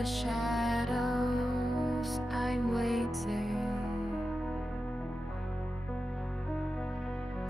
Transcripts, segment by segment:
the shadows, I'm waiting.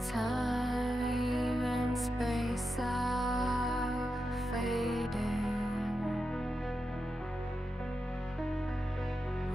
Time and space are fading.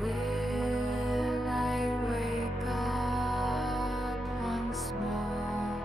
Will I wake up once more?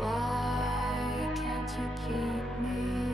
Why can't you keep me?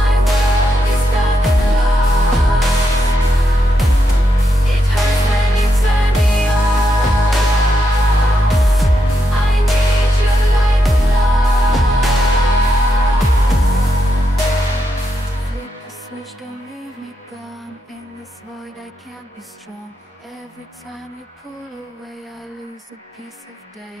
can't be strong. Every time you pull away I lose a piece of day.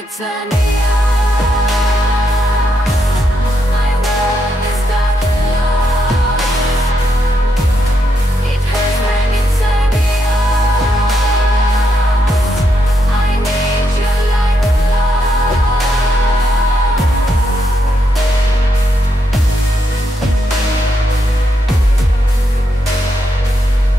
It's a neon